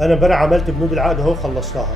أنا امبارح عملت بنود العقد أهو خلصتها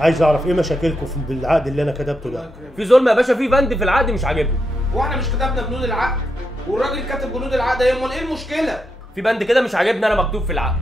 عايز أعرف إيه مشاكلكم في بالعقد اللي أنا كتبته ده؟ في ظلم يا باشا في بند في العقد مش عاجبني. وإحنا مش كتبنا بنود العقد. والراجل كاتب بنود العقد إيه أمال إيه المشكلة؟ في بند كده مش عاجبني أنا مكتوب في العقد.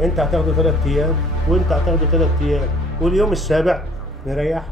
أنت هتاخده ثلاث أيام وأنت هتاخده ثلاث أيام. واليوم السابع نريح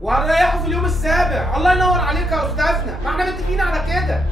وهنريحه في اليوم السابع. الله ينور عليك يا أستاذنا. ما إحنا متفقين على كده.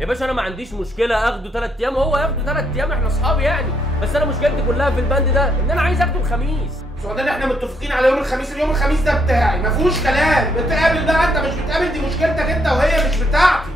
يا باشا أنا ما عنديش مشكلة اخده ثلاث أيام وهو ياخده ثلاث أيام إحنا اصحاب يعني. بس أنا مشكلتي كلها في البند ده ان أنا عايز اخده الخميس. سعدان إحنا متفقين على يوم الخميس اليوم الخميس ده بتاعي ما فيهوش كلام. بتقابل بقى انت مش بتقابل دي مشكلتك انت وهي مش بتاعتي.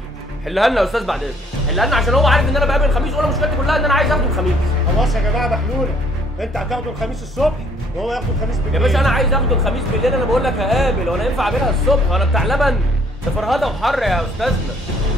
حلها لنا يا أستاذ بعد إذنك. حلها لنا عشان هو عارف إن أنا بقابل الخميس وأنا مشكلتي كلها إن أنا عايز أخده الخميس. خلاص يا جماعة محلوله أنت هتاخده الخميس الصبح وهو ياخده الخميس بالليل. يا باشا أنا عايز أخده الخميس بالليل أنا بقول لك هقابل وأنا ينفع اقابلها الصبح وأنا بتاع لبن ده فرهدة وحر يا أستاذنا.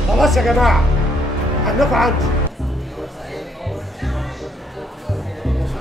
خلاص يا جماعة عنكم عندي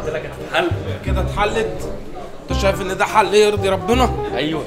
قلت لك هتتحل كده اتحلت. انت شايف إن ده حل يرضي ربنا؟ أيوه.